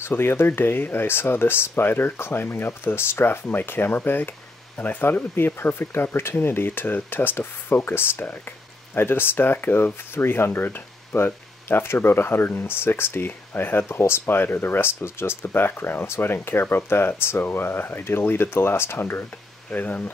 So the other day I saw this spider climbing up the strap of my camera bag and I thought it would be a perfect opportunity to test a focus stack. I did a stack of 300 but after about 160 I had the whole spider, the rest was just the background so I didn't care about that so uh, I deleted the last 100. I then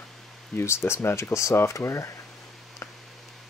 used this magical software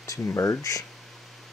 to merge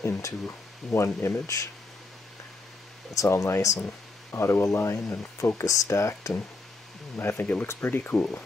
into one image. It's all nice and auto align and focus stacked and I think it looks pretty cool.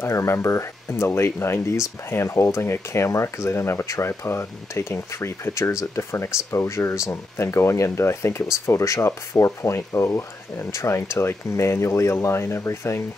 I remember in the late 90s hand holding a camera because I didn't have a tripod and taking three pictures at different exposures and then going into I think it was Photoshop 4.0 and trying to like manually align everything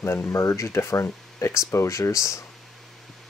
and then merge different exposures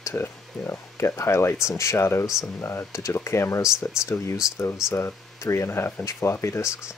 to you know get highlights and shadows and uh, digital cameras that still used those uh, three and a half inch floppy disks.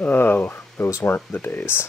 Oh, those weren't the days.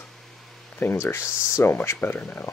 Things are so much better now.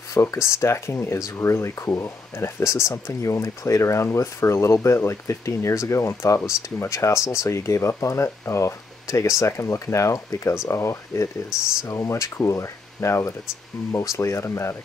Focus stacking is really cool, and if this is something you only played around with for a little bit like 15 years ago and thought was too much hassle so you gave up on it, oh, take a second look now because oh, it is so much cooler now that it's mostly automatic.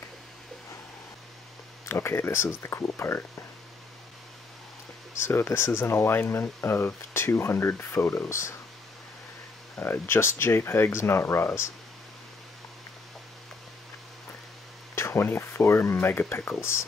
Okay, this is the cool part. So this is an alignment of 200 photos. Uh, just JPEGs, not RAWs. 24 megapixels.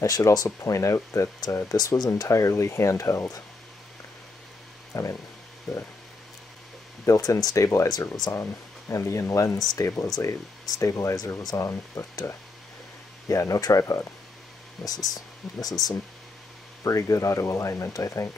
I should also point out that uh, this was entirely handheld. I mean, the built-in stabilizer was on, and the in-lens stabilizer was on, but uh, yeah, no tripod. This is this is some pretty good auto alignment, I think.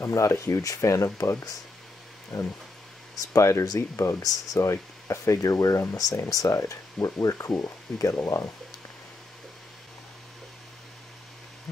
I'm not a huge fan of bugs, and spiders eat bugs, so I, I figure we're on the same side. We're, we're cool. We get along.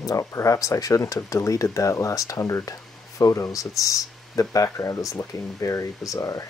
No, perhaps I shouldn't have deleted that last hundred photos. It's the background is looking very bizarre.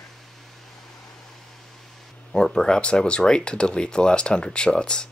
Or perhaps I was right to delete the last hundred shots.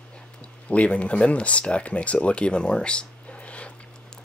Leaving them in the stack makes it look even worse.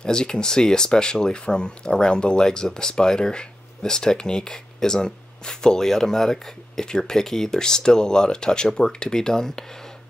As you can see, especially from around the legs of the spider, this technique isn't fully automatic. If you're picky, there's still a lot of touch-up work to be done,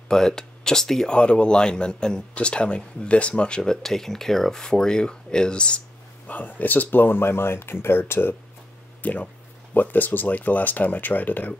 but just the auto alignment and just having this much of it taken care of for you is it's just blowing my mind compared to you know what this was like the last time I tried it out.